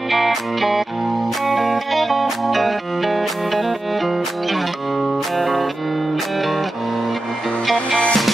Thank you.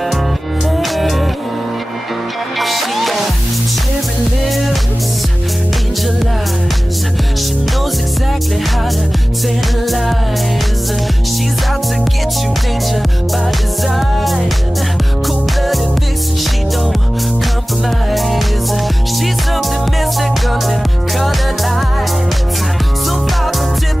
So far from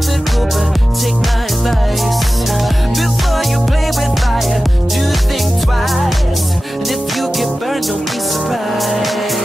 take my advice. Before you play with fire, do think twice. And if you get burned, don't be surprised.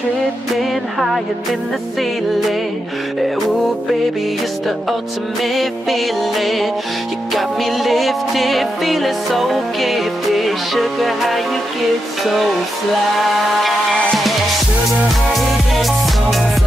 Drifting higher than the ceiling. Eh, ooh, baby, it's the ultimate feeling. You got me lifted, feeling so gifted. Sugar, how you get so fly? It's so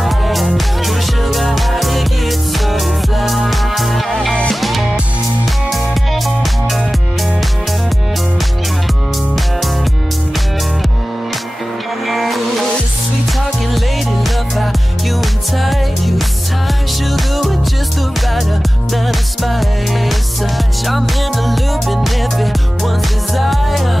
I'm in loop and everyone's desire.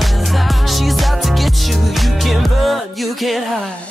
She's out to get you, you can't run, you can't hide.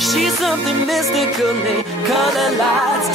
She's something mystical, lights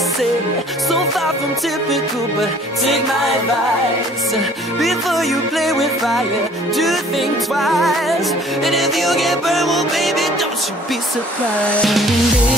so far from typical, but take my advice. Before you play with fire, do think twice. And if you get burned, well baby, don't you be surprised.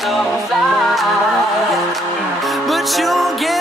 so. But you get